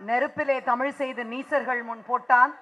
நெருப்பிலே தமிழ் செய்து நீசர்கள் முன் போட்டான்.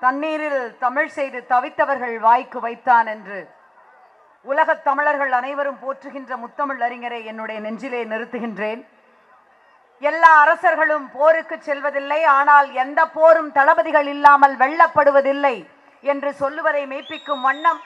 தண்ணீரில் தமிழ் செய்து தவித்தவர்கள் வாய்க்கு வைத்தான் என்று. உலகத் தமிழர்கள் அனைவரும் போற்றுகின்ற முத்தமிழ் அறிஞரை என்னுடைய நெஞ்சிலே நிறுத்துகின்றேன். எல்லா அரசர்களும் போருக்கு செல்வதில்லை ஆனால் எந்த போரும் தளபதிகள் இல்லாமல் வெல்லப்படுவதில்லை என்று சொல்லுவதை மெய்ப்பிக்கும் வண்ணம்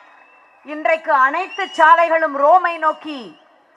இன்றைக்கு அனைத்து சாலைகளும் ரோமை நோக்கி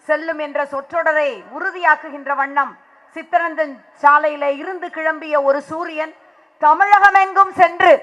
செல்லும் என்ற சொற்றொடரை உறுதியாக்குகின்ற வண்ணம் சித்தரந்தன் சாலையில இருந்து கிளம்பிய ஒரு சூரியன் தமிழகம் எங்கும் சென்று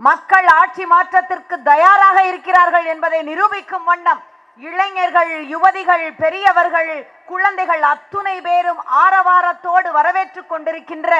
மக்கள் ஆட்சி மாற்றத்திற்கு தயாராக இருக்கிறார்கள் என்பதை நிரூபிக்கும் வண்ணம் இளைஞர்கள் யுவதிகள் பெரியவர்கள் குழந்தைகள் அத்துணை பேரும் ஆரவாரத்தோடு வரவேற்றுக் கொண்டிருக்கின்ற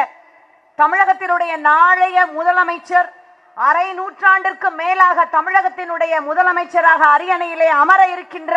தமிழகத்தினுடைய நாளைய முதலமைச்சர் அரை நூற்றாண்டிற்கு மேலாக தமிழகத்தினுடைய முதலமைச்சராக அரியணையிலே அமர இருக்கின்ற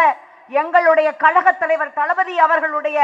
எங்களுடைய கழக தலைவர் தளபதி அவர்களுடைய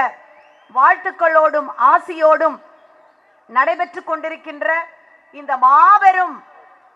வாழ்த்துக்களோடும் ஆசியோடும் நடைபெற்று கொண்டிருக்கின்ற இந்த மாபெரும்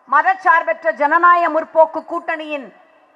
மதச்சார்பற்ற ஜனநாயக முற்போக்கு கூட்டணியின்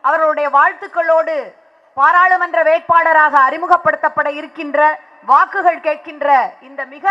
அவர்களுடைய வாழ்த்துக்களோடு பாராளுமன்ற வேட்பாளராக அறிமுகப்படுத்தப்பட இருக்கின்ற வாக்குகள் கேட்கின்ற இந்த மிக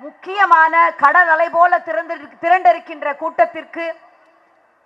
முக்கியமான கடல் அலை போல திறந்து திரண்டிருக்கின்ற கூட்டத்திற்கு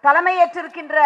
தலைமையேற்றிருக்கின்ற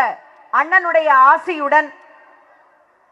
அண்ணனுடைய ஆசியுடன்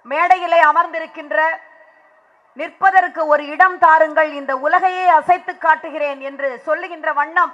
மேடையிலே அமர்ந்திருக்கின்ற நிற்பதற்கு ஒரு இடம் தாருங்கள் இந்த உலகையே அசைத்து காட்டுகிறேன் என்று சொல்லுகின்ற வண்ணம்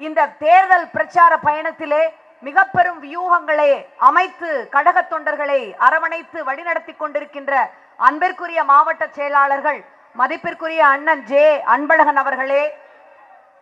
இந்த தேர்தல் பிரச்சார பயணத்திலே மிக பெரும் வியூகங்களை அமைத்து கழக தொண்டர்களை அரவணைத்து வழிநடத்தி கொண்டிருக்கின்ற அன்பிற்குரிய மாவட்ட செயலாளர்கள் மதிப்பிற்குரிய அண்ணன் ஜே அன்பழகன் அவர்களே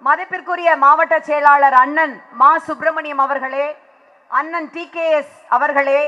மதிப்பிற்குரிய மாவட்ட செயலாளர் அண்ணன் மா சுப்பிரமணியம் அவர்களே அண்ணன் டி கே எஸ் அவர்களே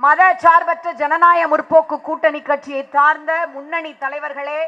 மத சார்பற்ற ஜனநாயக முற்போக்கு கூட்டணி கட்சியை சார்ந்த முன்னணி தலைவர்களே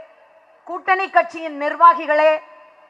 கூட்டணி கட்சியின் நிர்வாகிகளே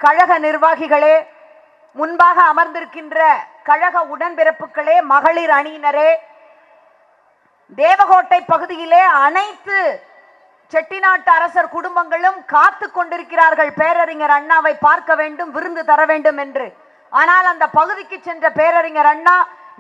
கழக நிர்வாகிகளே முன்பாக அமர்ந்திருக்கின்ற கழக உடன்பிறப்புகளே மகளிர் அணியினரே தேவகோட்டை பகுதியிலே அனைத்து செட்டிநாட்டு அரசர் குடும்பங்களும் காத்து கொண்டிருக்கிறார்கள். பேரறிஞர் அண்ணாவை பார்க்க வேண்டும் விருந்து தர வேண்டும் என்று. ஆனால் அந்த பகுதிக்கு சென்ற பேரறிஞர் அண்ணா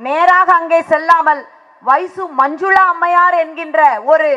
நேராக அங்கே செல்லாமல் வைசு மஞ்சுளா அம்மையார் என்கின்ற ஒரு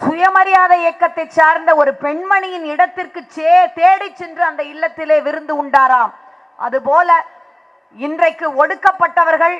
சுயமரியாதை இயக்கத்தை சார்ந்த ஒரு பெண்மணியின் இடத்திற்கு சே தேடி சென்று அந்த இல்லத்திலே விருந்து உண்டாராம். அதுபோல இன்றைக்கு ஒடுக்கப்பட்டவர்கள்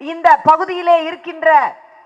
இந்த பகுதியிலே இருக்கின்ற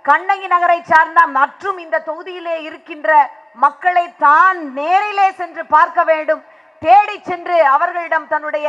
கண்ணகி நகரை சார்ந்த மற்றும் இந்த தொகுதியிலே இருக்கின்ற மக்களை தான் நேரிலே சென்று பார்க்க வேண்டும். தேடி சென்று அவர்களிடம் தன்னுடைய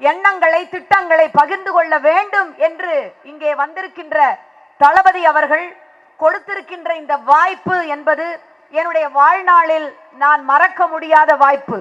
எண்ணங்களை திட்டங்களை பகிர்ந்து கொள்ள வேண்டும் என்று இங்கே வந்திருக்கின்ற தளபதி அவர்கள் கொடுத்திருக்கின்ற இந்த வாய்ப்பு என்பது என்னுடைய வாழ்நாளில் நான் மறக்க முடியாத வாய்ப்பு.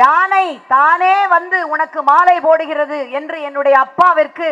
யானை தானே வந்து உனக்கு மாலை போடுகிறது என்று என்னுடைய அப்பாவிற்கு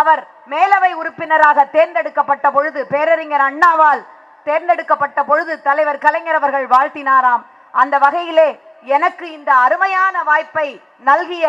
அவர் மேலவை உறுப்பினராக தேர்ந்தெடுக்கப்பட்ட பொழுது பேரறிஞர் அண்ணாவால் தேர்ந்தெடுக்கப்பட்ட பொழுது தலைவர் கலைஞர் அவர்கள் வாழ்த்தினாராம். அந்த வகையிலே எனக்கு இந்த அருமையான வாய்ப்பை நல்கிய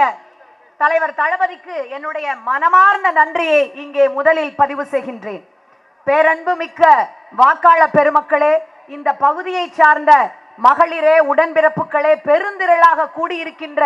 தலைவர் தளபதிக்கு என்னுடைய மனமார்ந்த நன்றியை இங்கே முதலில் பதிவு செய்கின்றேன். பேரன்பு மிக்க வாக்காளர் பெருமக்களே இந்த பகுதியை சார்ந்த மகளிரே உடன்பிறப்புகளே பெருந்திரளாக கூடியிருக்கின்ற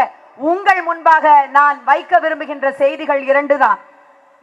உங்கள் முன்பாக நான் வைக்க விரும்புகின்ற செய்திகள் இரண்டுதான்.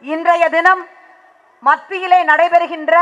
இன்றைய தினம் மத்தியிலே நடைபெறுகின்ற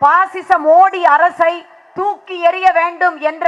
பாசிச மோடி அரசை தூக்கி எறிய வேண்டும் என்ற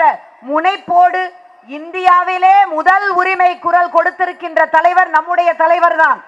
முனைப்போடு இந்தியாவிலே முதல் உரிமை குரல் கொடுத்திருக்கின்ற தலைவர் நம்முடைய தலைவர் தான்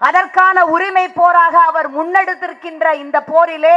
அதற்கான உரிமை போராக அவர் முன்னெடுத்திருக்கின்ற இந்த போரிலே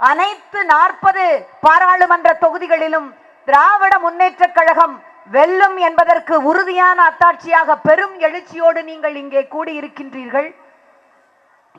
அனைத்து நாற்பது பாராளுமன்ற தொகுதிகளிலும் திராவிட முன்னேற்ற கழகம் வெல்லும் என்பதற்கு உறுதியான அத்தாட்சியாக பெரும் எழுச்சியோடு நீங்கள் இங்கே கூடியிருக்கின்றீர்கள்.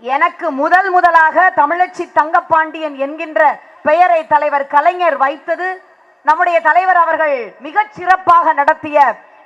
எனக்கு முதல் முதலாக தமிழச்சி தங்கப்பாண்டியன் என்கின்ற பெயரை தலைவர் கலைஞர் வைத்தது. நம்முடைய தலைவர் அவர்கள் மிகச் சிறப்பாக நடத்திய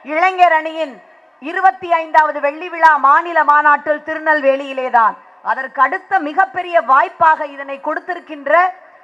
இளைஞர் அணியின் இருபத்தி ஐந்தாவது வெள்ளி விழா மாநில மாநாட்டில் திருநெல்வேலியிலேதான். அதற்கு அடுத்த மிகப்பெரிய வாய்ப்பாக இதனை கொடுத்திருக்கின்ற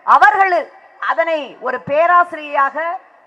அவர்கள் அதனை ஒரு பேராசிரியராக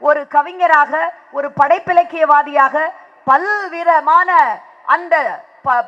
ஒரு கவிஞராக ஒரு படைப்பிலக்கியவாதியாக பல்விதமான அந்த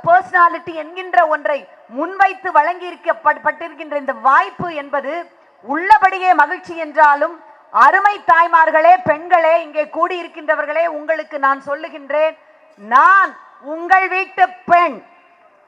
பர்சனாலிட்டி என்கின்ற ஒன்றை முன்வைத்து வழங்கியிருக்கப்பட்டிருக்கின்ற இந்த வாய்ப்பு என்பது உள்ளபடியே மகிழ்ச்சி என்றாலும் அருமை தாய்மார்களே பெண்களே இங்கே கூடியிருக்கின்றவர்களே உங்களுக்கு நான் சொல்லுகின்றேன் நான் உங்கள் வீட்டு பெண்.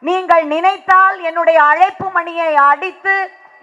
நீங்கள் நினைத்தால் என்னுடைய அழைப்பு மணியை அடித்து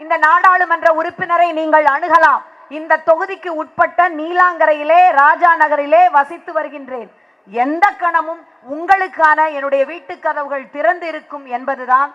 இந்த நாடாளுமன்ற உறுப்பினரை நீங்கள் அணுகலாம். இந்த தொகுதிக்கு உட்பட்ட நீலாங்கரையிலே ராஜா நகரிலே வசித்து வருகின்றேன். எந்த கணமும் உங்களுக்கான என்னுடைய வீட்டுக் கதவுகள் திறந்து இருக்கும் என்பதுதான்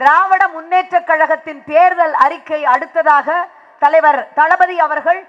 திராவிட முன்னேற்ற கழகத்தின் தேர்தல் அறிக்கை அடுத்ததாக தலைவர் தளபதி அவர்கள்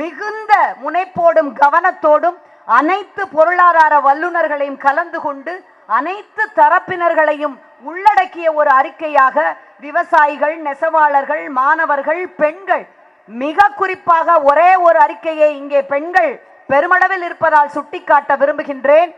மிகுந்த முனைப்போடும் கவனத்தோடும் அனைத்து பொருளாதார வல்லுநர்களையும் கலந்து கொண்டு அனைத்து தரப்பினர்களையும் உள்ளடக்கிய ஒரு அறிக்கையாக விவசாயிகள் நெசவாளர்கள் மாணவர்கள் பெண்கள் மிக குறிப்பாக ஒரே ஒரு அறிக்கையை இங்கே பெண்கள் பெருமளவில் இருப்பதால் சுட்டிக்காட்ட விரும்புகின்றேன்.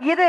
இது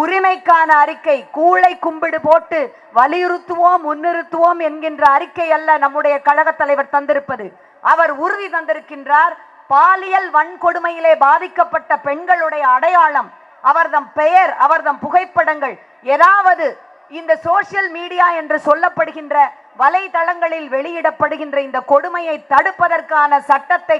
உரிமைக்கான அறிக்கை. கூளை கும்பிடு போட்டு வலியுறுத்துவோம் முன்னிறுத்துவோம் என்கின்ற அறிக்கை அல்ல நம்முடைய கழக தலைவர் தந்திருப்பது. அவர் உறுதி தந்திருக்கின்றார். பாலியல் வன்கொடுமையிலே பாதிக்கப்பட்ட பெண்களுடைய அடையாளம் அவர்தம் பெயர் அவர்தம் புகைப்படங்கள் ஏதாவது இந்த சோசியல் மீடியா என்று சொல்லப்படுகின்ற வலைதளங்களில் வெளியிடப்படுகின்ற இந்த கொடுமையை தடுப்பதற்கான சட்டத்தை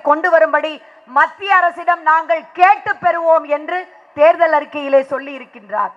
கொண்டு வரும்படி மத்திய அரசிடம் நாங்கள் கேட்டு பெறுவோம் என்று தேர்தல் அறிக்கையிலே சொல்லி இருக்கின்றார்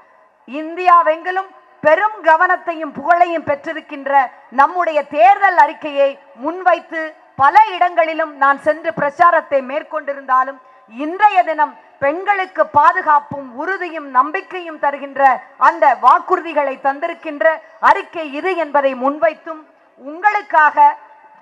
இந்தியாவெங்கிலும் பெரும் கவனத்தையும் புகழையும் பெற்றிருக்கின்ற நம்முடைய தேர்தல் அறிக்கையை முன்வைத்து பல இடங்களிலும் நான் சென்று பிரச்சாரத்தை மேற்கொண்டிருந்தாலும் இன்றைய தினம் பெண்களுக்கு பாதுகாப்பும் உறுதியும் நம்பிக்கையும் தருகின்ற அந்த வாக்குறுதிகளை தந்திருக்கின்ற அறிக்கை இது என்பதை முன்வைத்தும் உங்களுக்காக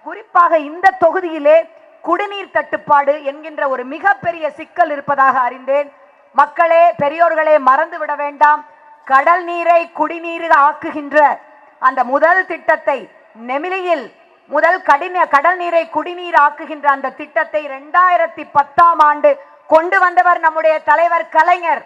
குறிப்பாக இந்த தொகுதியிலே குடிநீர் தட்டுப்பாடு என்கின்ற ஒரு மிகப்பெரிய சிக்கல் இருப்பதாக அறிந்தேன். மக்களே பெரியோர்களே மறந்து விட வேண்டாம். கடல் நீரை குடிநீர் ஆக்குகின்ற அந்த முதல் திட்டத்தை நெமிலியில் முதல் கடின கடல் நீரை குடிநீர் ஆக்குகின்ற அந்த திட்டத்தை இரண்டாயிரத்தி பத்தாம் ஆண்டு கொண்டு வந்தவர் நம்முடைய தலைவர் கலைஞர்.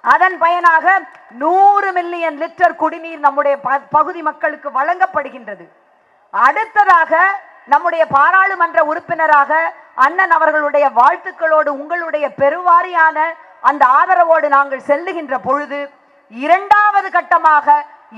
அதன் பயனாக நூறு மில்லியன் லிட்டர் குடிநீர் நம்முடைய ப- பகுதி மக்களுக்கு வழங்கப்படுகின்றது. அடுத்ததாக நம்முடைய பாராளுமன்ற உறுப்பினராக அண்ணன் அவர்களுடைய வாழ்த்துக்களோடு உங்களுடைய பெருவாரியான அந்த ஆதரவோடு நாங்கள் செல்லுகின்ற பொழுது இரண்டாவது கட்டமாக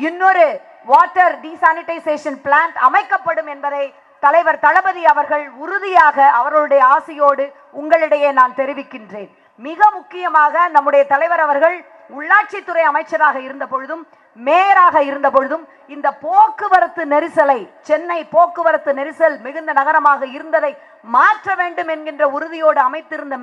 இன்னொரு வாட்டர் டீசானிடைசேஷன் பிளான்ட் அமைக்கப்படும் என்பதை தலைவர் தளபதி அவர்கள் உறுதியாக அவர்களுடைய ஆசையோடு உங்களிடையே நான் தெரிவிக்கின்றேன். மிக முக்கியமாக நம்முடைய தலைவர் அவர்கள் உள்ளாட்சித்துறை அமைச்சராக இருந்த பொழுதும் மேயராக இருந்த பொழுதும் இந்த போக்குவரத்து நெரிசலை சென்னை போக்குவரத்து நெரிசல் மிகுந்த நகரமாக இருந்ததை மாற்ற வேண்டும் என்கின்ற உறுதியோடு அமைத்திருந்த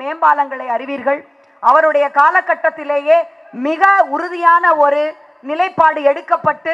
மேம்பாலங்களை அறிவீர்கள். அவருடைய காலகட்டத்திலேயே மிக உறுதியான ஒரு நிலைப்பாடு எடுக்கப்பட்டு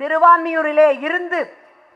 திருவான்மியூரிலே இருந்து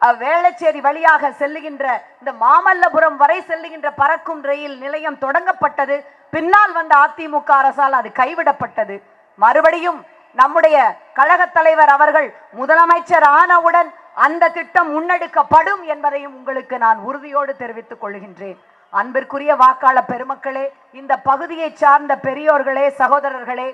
அஹ், வேளச்சேரி வழியாக செல்லுகின்ற இந்த மாமல்லபுரம் வரை செல்லுகின்ற பறக்கும் ரயில் நிலையம் தொடங்கப்பட்டது. பின்னால் வந்த அதிமுக அரசால் அது கைவிடப்பட்டது. மறுபடியும் நம்முடைய கழக தலைவர் அவர்கள் முதலமைச்சர் ஆனவுடன் அந்த திட்டம் முன்னெடுக்கப்படும் என்பதையும் உங்களுக்கு நான் உறுதியோடு தெரிவித்துக் கொள்கின்றேன். அன்பிற்குரிய வாக்காளர் பெருமக்களே இந்த பகுதியை சார்ந்த பெரியோர்களே சகோதரர்களே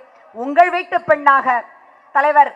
உங்கள் வீட்டு பெண்ணாக தலைவர்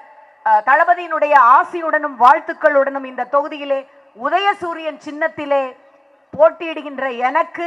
தளபதியினுடைய ஆசியுடனும் வாழ்த்துக்களுடனும் இந்த தொகுதியிலே உதயசூரியன் சின்னத்திலே போட்டியிடுகின்ற எனக்கு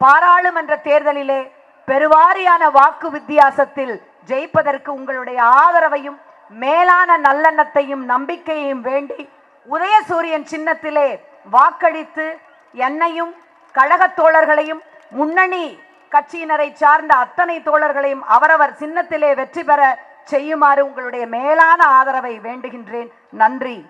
பாராளுமன்ற தேர்தலிலே பெருவாரியான வாக்கு வித்தியாசத்தில் ஜெயிப்பதற்கு உங்களுடைய ஆதரவையும் மேலான நல்லெண்ணத்தையும் நம்பிக்கையையும் வேண்டி உதயசூரியன் சின்னத்திலே வாக்களித்து என்னையும் கழகத் தோழர்களையும் முன்னணி கட்சியினரை சார்ந்த அத்தனை தோழர்களையும் அவரவர் சின்னத்திலே வெற்றி பெற செய்யுமாறு உங்களுடைய மேலான ஆதரவை வேண்டுகின்றேன். நன்றி.